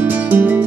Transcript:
Música